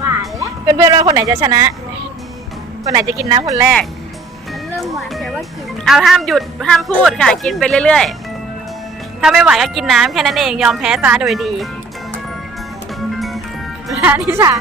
หวานแล้วเพื่อนๆว่าคนไหนจะชนะ คนไหนจะกินน้ำคนแรก มันเริ่มหวานแต่ว่ากินเอาห้ามหยุดห้ามพูดค่ะ กินไปเรื่อยๆ ถ้าไม่ไหวก็กินน้ำแค่นั้นเองยอมแพ้ตาโดยดีนะนิชา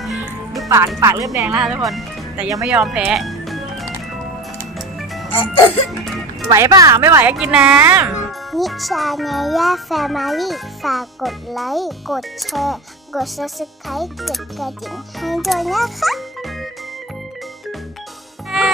ดูปากปากเริ่มแดงแล้วนะทุกคน แต่ยังไม่ยอมแพ้ ไหวเปล่าไม่ไหวก็กินน้ นิชาเนย่าแฟมิลี่ฝากกดไลค์ กดแชร์ กด subscribe กดกระดิ่งให้ด้วยนะคะำอ่า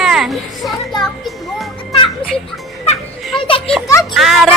ฉันอยากกินหมูกระทะไม่ใช่ผักกระทะใครจะกินก็กินอะไร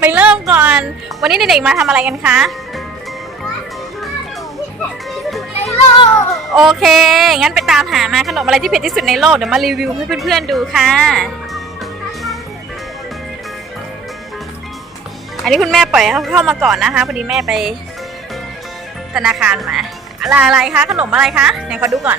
ไปเริ่มก่อน วันนี้เด็กๆมาทำอะไรกันคะ ในโลกโอเค งั้นไปตามหามาขนมอะไรที่เผ็ดที่สุดในโลก เดี๋ยวมารีวิวให้เพื่อนๆดูค่ะ อันนี้คุณแม่ปล่อยให้เขาเข้ามาก่อนนะคะ พอดีแม่ไปธนาคารมา อะไรอะไรคะขนมอะไรคะไหนขอดูก่อน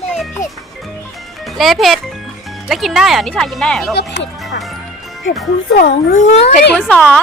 เลยเผ็ดเลเผ็ดแล้วกินได้เหรอนิชากินได้เหรอนี่ลูกก็เผ็ดค่ะ เผ็ดคูณสองเลยเผ็ดคูณสอง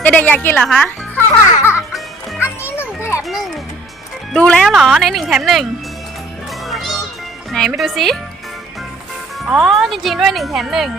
เด็กๆอยากกินเหรอคะ ค่ะ อันนี้หนึ่งแถมหนึ่งดูแล้วเหรอในหนึ่งแถมหนึ่งไหนไม่ดูซิอ๋อจริงๆด้วยหนึ่งแถมหนึ่ง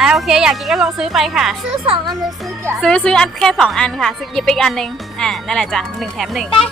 อ่าโอเค อยากกินก็ลองซื้อไปค่ะ ซื้อสองอันหรือซื้อเดียวซื้อซื้ออันแค่สองอันค่ะซื้อหยิบไปอีกอันหนึ่งอ่านั่นแหละจ้ะหนึ่งแถมหนึ่งได้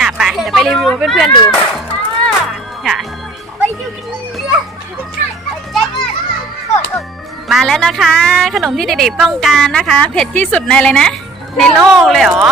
อะไปเดี๋ยวไปรีวิวให้เพื่อนๆดูค่ะ ไปดูกันเลยใจเงินกดกดมาแล้วนะคะ ขนมที่เด็กๆต้องการนะคะ เผ็ดที่สุดในเลยนะ ในโลกเลยเหรอ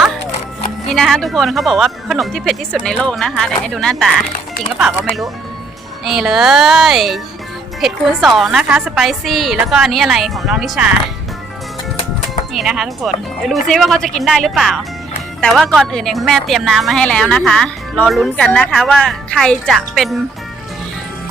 นี่นะคะ ทุกคนเขาบอกว่าขนมที่เผ็ดที่สุดในโลกนะคะเดี๋ยวให้ดูหน้าตาจริงก็เปล่าก็ไม่รู้นี่เลย เผ็ดคูณสองนะคะสไปซี่แล้วก็อันนี้อะไรของน้องนิชา นี่นะคะทุกคนเดี๋ยวดูซิว่าเขาจะกินได้หรือเปล่า แต่ว่าก่อนอื่นเนี่ยคุณแม่เตรียมน้ำมาให้แล้วนะคะ รอลุ้นกันนะคะว่าใครจะเป็น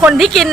คนที่กิน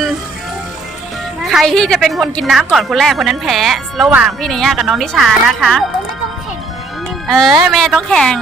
ใครที่จะเป็นคนกินน้ำก่อนคนแรกคนนั้นแพ้ ระหว่างพี่เนย่ากับน้องนิชานะคะบอกว่าไม่ต้องแข่งนะเออแม่ต้องแข่ง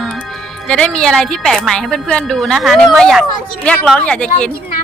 จะได้มีอะไรที่แปลกใหม่ให้เพื่อนๆดูนะคะ ในเมื่ออยากเรียกร้องอยากจะกินกินน้ำก่อน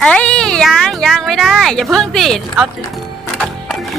เอ้ยยังยังไม่ได้ อย่าเพิ่งสิเอา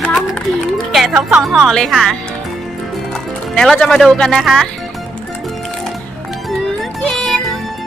น้ำกินแกะทั้งสองห่อเลยค่ะเดี๋ยวเราจะมาดูกันนะคะ กิน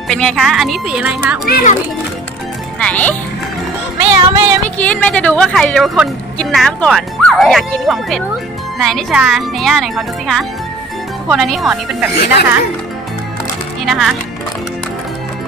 เป็นไงคะ อันนี้สีอะไรคะอุ๊ยแม่เรากินไหนไม่เอาแม่ยังไม่กินแม่จะดูว่าใครจะเป็นคนกินน้ำก่อน อยากกินของเผ็ดไหนนิชาเนย่าไหนขอดูสิคะทุกคนอันนี้ห่อนี้เป็นแบบนี้นะคะ นี่นะคะ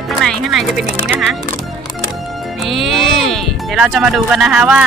ข้างในข้างในจะเป็นอย่างนี้นะคะ นี่เดี๋ยวเราจะมาดูกันนะคะว่า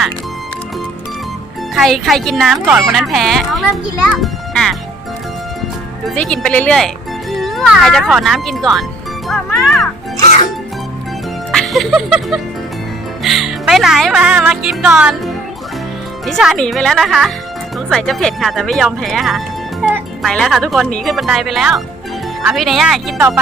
ใครใครกินน้ำก่อนคนนั้นแพ้ น้องเริ่มกินแล้วอะ ดูซิกินไปเรื่อยหืมหวาๆ นใครจะขอน้ำกินก่อน หวานมากไปไหนมามากินก่อน นิชาหนีไปแล้วนะคะสงสัยจะเผ็ดค่ะ แต่ไม่ยอมแพ้ค่ะ ไปแล้วค่ะทุกคนหนีขึ้นบันไดไปแล้วอะพี่เนย่ากินต่อไป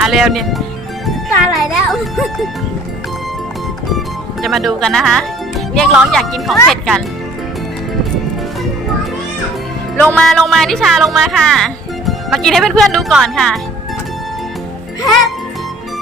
อะเร็วเนี่ย ตาไหลแล้ว จะมาดูกันนะคะ เรียกร้องอยากกินของเผ็ดกัน ลงมาลงมานิชาลงมาค่ะ มากินให้เพื่อนๆดูก่อนค่ะเผ็ด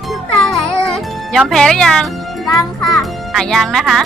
น้ำตาไหลเลย ยอมแพ้หรือยังดังค่ะ อะยังนะคะ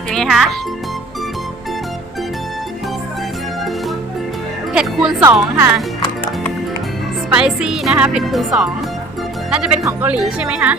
เป็นไงคะเผ็ดคูณสองค่ะ สไปซี่นะคะเผ็ดคูณสองน่าจะเป็นของเกาหลีใช่ไหมคะ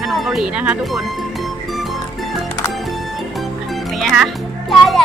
ขนมเกาหลีนะคะ ทุกคนเป็นไงคะตาไหล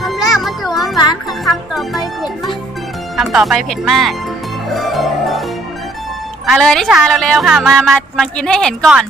คำแรกมันจะหวานหวานๆค่ะคำต่อไปเผ็ดมากคำต่อไปเผ็ดมากมาเลยนิชาเร็วๆค่ะ มามามากินให้เห็นก่อน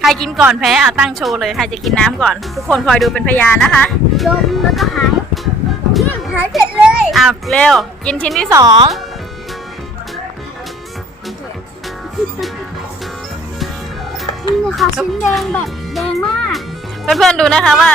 ใครกินก่อนแพ้อะตั้งโชว์เลยใครจะกินน้ำก่อน ทุกคนคอยดูเป็นพยานนะคะดมแล้วก็หายอืมหายเผ็ดเลยอ้าวเร็ว กินชิ้นที่สองนี่นะคะชิ้นแดงแบบแดงมากเพื่อนๆดูนะคะว่า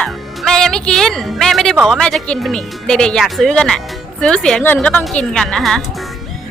แม่ยังไม่กิน แม่ไม่ได้บอกว่าแม่จะกินไปนี่เด็กๆอยากซื้อกันน่ะ ซื้อเสียเงินก็ต้องกินกันนะคะ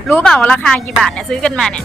รู้เปล่าว่าราคากี่บาทเนี่ยซื้อกันมาเนี่ย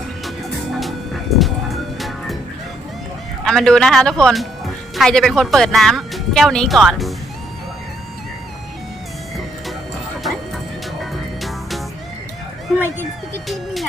ะมาดูนะคะทุกคน ใครจะเป็นคนเปิดน้ำแก้วนี้ก่อน ทำไมกินสปิกเกตตี้นี่ไง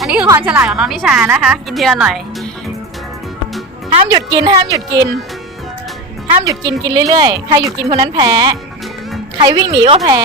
อันนี้คือความฉลาดของน้องนิชานะคะ กินทีละหน่อย ห้ามหยุดกิน ห้ามหยุดกิน ห้ามหยุดกินกินเรื่อยๆ ใครหยุดกินคนนั้นแพ้ ใครวิ่งหนีก็แพ้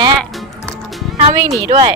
ห้ามวิ่งหนีด้วย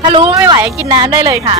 ถ้ารู้ว่าไม่ไหวกินน้ำได้เลยค่ะ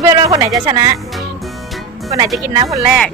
เพื่อนๆว่าคนไหนจะชนะ คนไหนจะกินน้ำคนแรก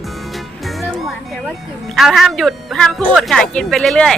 เริ่มหวานแต่ว่ากินเอาห้ามหยุดห้ามพูดค่ะ กินไปเรื่อย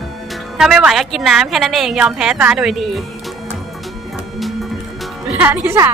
ๆ ถ้าไม่ไหวก็กินน้ำแค่นั้นเองยอมแพ้ซะโดยดีนะนิชา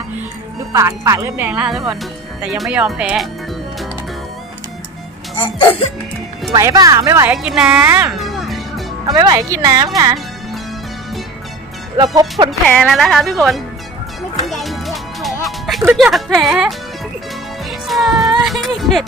ดูปากปากเริ่มแดงแล้วค่ะทุกคน แต่ยังไม่ยอมแพ้ ไหวเปล่าไม่ไหวก็กินน้ำเอาไม่ไหวก็กินน้ำค่ะ เราพบคนแพ้แล้วนะคะ ทุกคน ไม่กินยาหนูอยา กแพ้ไม่อยากแพ้อ้ายเผ็ด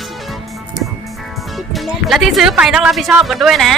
กินได้แล้วที่ซื้อไปต้องรับผิดชอบกันด้วยนะ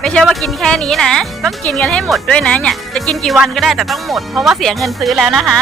ไม่ใช่ว่ากินแค่นี้นะ ต้องกินกันให้หมดด้วยนะเนี่ย จะกินกี่วันก็ได้แต่ต้องหมด เพราะว่าเสียเงินซื้อแล้วนะคะ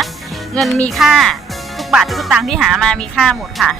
เงินมีค่าทุกบาททุกสตางค์ที่หามามีค่าหมดค่ะ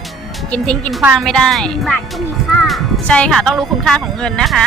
กินทิ้งกินขว้างไม่ได้ บาทก็มีค่า ใช่ค่ะ ต้องรู้คุณค่าของเงินนะคะ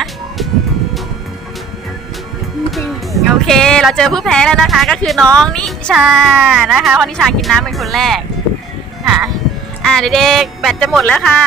โอเค เราเจอผู้แพ้แล้วนะคะ ก็คือน้องนิชานะคะเพราะนิชากินน้ำเป็นคนแรกค่ะอ่าเด็กๆแบตจะหมดแล้วค่ะ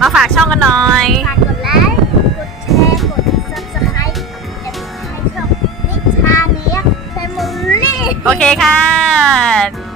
มาฝากช่องกันหน่อยฝากกดไลค์ กดแชร์ กด subscribe และให้ช่องนิชาเนียแฟมิลี่โอเคค่ะ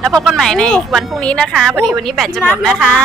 แล้วพบกันใหม่ในวันพรุ่งนี้นะคะ พอดีวันนี้แบตจะหมดนะคะ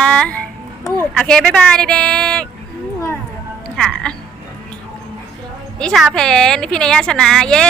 พูดโอเค บ๊ายบายเด็กๆค่ะ นิชาเพนพี่เนย่าชนะ เย้